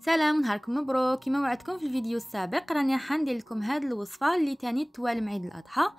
سلام نهاركم مبروك. كما وعدتكم في الفيديو السابق راني راح ندير لكم هذه الوصفة اللي تاني توالم عيد الأضحى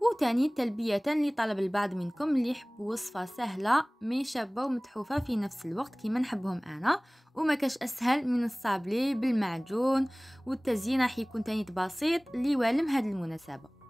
وتاني تلبية لطلب البعض منكم اللي يحبوا وصفة سهلة مي شابه ومتحوفة في نفس الوقت كما نحبهم أنا. وما كاش أسهل من الصابلي بالمعجون والتزيين راح يكون تاني بسيط ليوالم هذه المناسبة.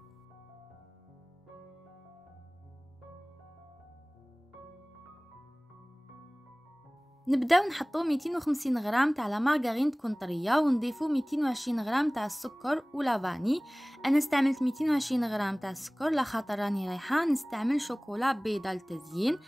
نبداو نحطو 250 غرام تاع لا مارغرين تكون طريه ونضيفو 220 غرام تاع السكر ولا فاني. أنا استعملت 220 غرام تاع السكر لا خاطر راني رايحة. نستعمل شوكولا بيضة للتزيين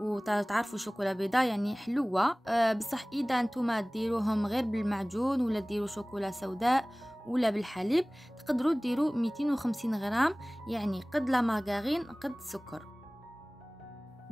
وتعرفوا شوكولا بيضة يعني حلوة. أه بصح إذا نتوما ديروهم غير بالمعجون ولا ديروا شوكولا سوداء ولا بالحليب تقدروا ديروا 250 غرام يعني قد لا مارغرين قد السكر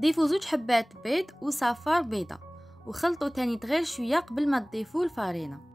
ضيفوا زوج حبات بيض وصفار بيضة. وخلطوا تاني غير شوية قبل ما تضيفوا الفارينة.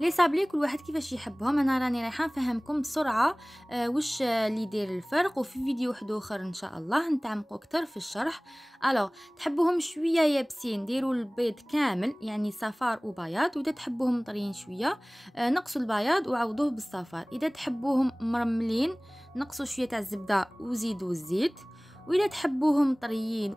لي صابلي كل واحد كيفاش يحبهم أنا راني رايحة نفهمكم بسرعة آه واش اللي يدير الفرق. وفي فيديو واحد أخر إن شاء الله نتعمقوا أكثر في الشرح. ألو تحبوهم شوية يابسين ديروا البيض كامل يعني صفار وبياض وإذا تحبوهم طريين شوية آه نقصوا البياض وعوضوه بالصفار. إذا تحبوهم مرملين نقصوا شوية تاع الزبدة وزيدوا الزيت. وإلا تحبوهم طريين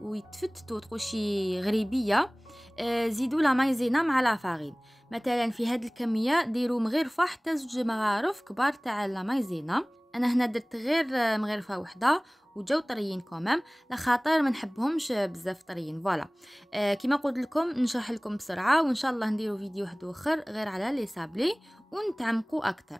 ويتفتتوا تقول شي غريبية آه زيدوا la maïzena مع la farine مثلا في هاد الكمية ديروا مغرفه حتى زوج مغارف كبار تاع la maïzena. أنا هنا درت غير مغرفه وحدة وجاو طريين quand même لخاطر ما نحبهمش بزاف طريين voilà. آه كما قلت لكم نشرح لكم بسرعة وإن شاء الله نديرو فيديو واحد اخر غير على les sablés ونتعمقوا أكثر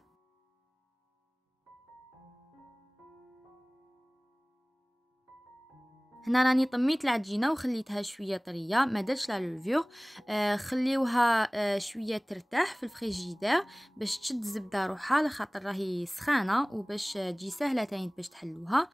هنا راني طميت العجينة وخليتها شوية طرية ما درتش لا لوفور آه خليوها آه شوية ترتاح في الفريجيدير باش تشد الزبده روحها لخاطر راهي سخانة وباش تجي سهلة تاني باش تحلوها.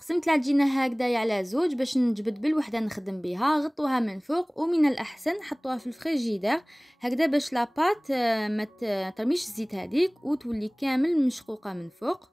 قسمت العجينه هكذا على زوج باش نجبد بالوحدة نخدم بها غطوها من فوق ومن الأحسن حطوها في الفريجيدير. هكذا باش لاباط آه، ما ترميش الزيت هذيك وتولي كامل مشقوقة من فوق.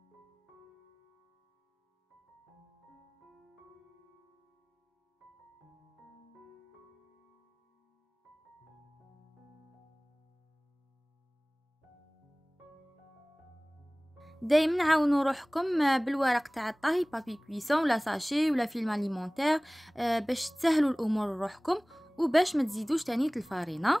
دائما عاونوا روحكم بالورق تاع الطهي papier cuisson ولا sachet ولا film alimentaire آه، باش تسهلوا الأمور لروحكم وباش ما تزيدوش تاني الفارينة.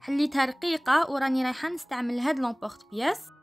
حليتها رقيقة وراني رايحة نستعمل هاد l'emporte-pièce.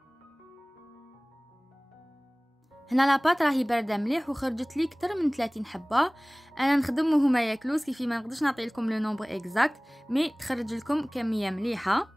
هنا la pâte راهي باردة مليح وخرجت لي أكثر من 30 حبة. أنا نخدم وهما ياكلوس كيفي ما نقدرش نعطي لكم le nombre exact mais تخرج لكم كمية مليحة.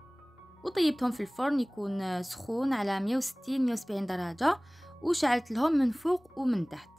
وطيبتهم في الفرن يكون سخون على 160 170 درجة. وشعلت لهم من فوق ومن تحت.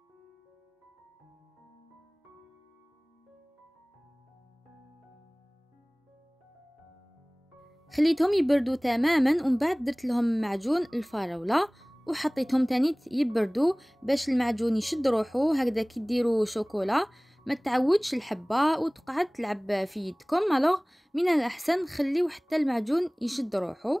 خليتهم يبردوا تماما ومن بعد درت لهم معجون الفراولة وحطيتهم تاني يبردوا باش المعجون يشد روحو هكذا كي ديروا شوكولا. ما تعودش الحبة وتقعد تلعب في يدكم. الوغ من الأحسن خليو حتى المعجون يشد روحو.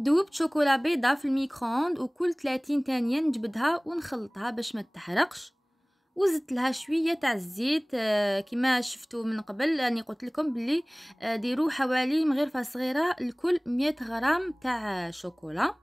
ذوبت شوكولا بيضة في الميكرووند وكل 30 ثانية نجبدها ونخلطها باش ما تحرقش. وزدت لها شوية تاع الزيت آه، كما شفتوا من قبل. راني قلت لكم بلي آه، ديروا حوالي مغرفه صغيرة لكل 100 غرام تاع شوكولا.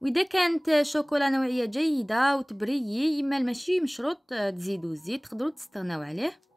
وإذا كانت شوكولا نوعية جيدة وتبريي يما ماشي مشروط آه، تزيدوا الزيت تقدروا تستغناو عليه.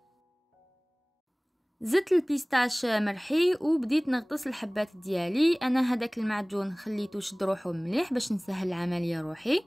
زدت البيستاش مرحي وبديت نغطس الحبات ديالي. أنا هذاك المعجون خليته شد روحو مليح باش نسهل العملية روحي.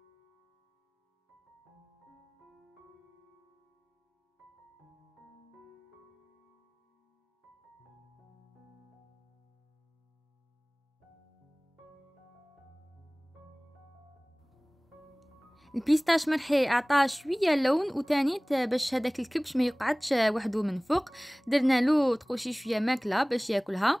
البيستاش مرحي أعطاه شوية لون وتاني باش هذاك الكبش ما يقعدش وحده من فوق. درنا له تقوشي شوية ماكلة باش ياكلها.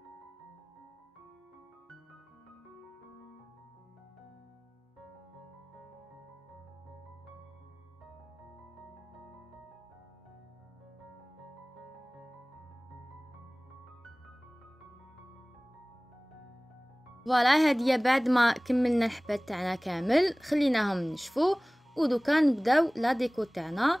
voilà هادي بعد ما كملنا الحبات تاعنا كامل. خليناهم نشفوا ودوكا نبداو la déco تاعنا.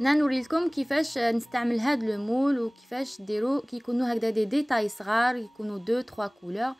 هنا نوريلكم كيفاش نستعمل هاد le moule وكيفاش ديرو. كيكونوا هكذا دي ديتاي صغار يكونوا deux trois couleurs.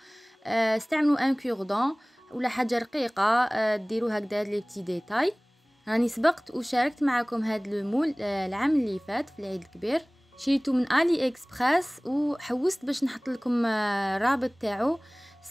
استعملوا un cure-dent ولا حاجة رقيقة. آه، ديروا هكذا les petits détails. راني سبقت وشاركت معكم هاد le moule آه، العام اللي فات في العيد الكبير. شريته من AliExpress وحوست باش نحط لكم الرابط آه، تاعو.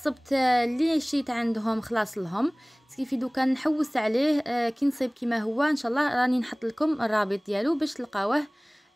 صبت آه، اللي شريت عندهم خلاص لهم. كيف دوكا نحوس عليه آه، كي نصيب كيما هو إن شاء الله راني نحط لكم الرابط ديالو باش تلقاوه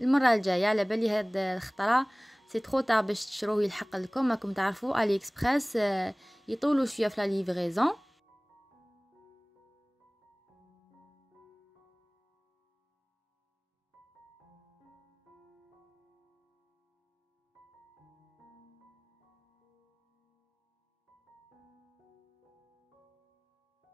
المرة الجاية. على بالي هاد الخطرة c'est trop tard باش تشروه يلحق لكم. ماكم تعرفوا AliExpress يطولوا شوية في la livraison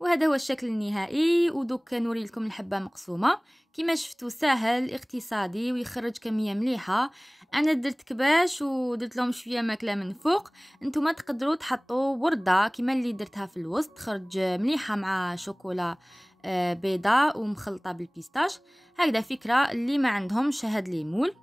وهذا هو الشكل النهائي ودوك نوري لكم الحبة مقسومة. كما شفتوا سهل اقتصادي ويخرج كمية مليحة. أنا درت كباش ودرت لهم شوية ماكلة من فوق. نتوما تقدروا تحطوا وردة كما اللي درتها في الوسط تخرج مليحة مع شوكولا آه، بيضاء ومخلطة بالبيستاش. هكذا فكرة اللي ما عندهمش هاد ليمول.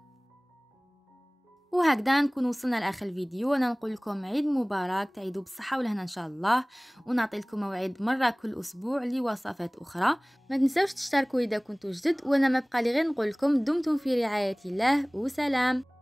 وهكذا نكون وصلنا لآخر الفيديو أنا نقول لكم عيد مبارك تعيدوا بالصحة والهنا إن شاء الله. ونعطي لكم موعد مرة كل أسبوع لوصفات أخرى. ما تنساوش تشتركوا إذا كنتوا جدد وأنا ما بقى لي غير نقول لكم دمتم في رعاية الله وسلام!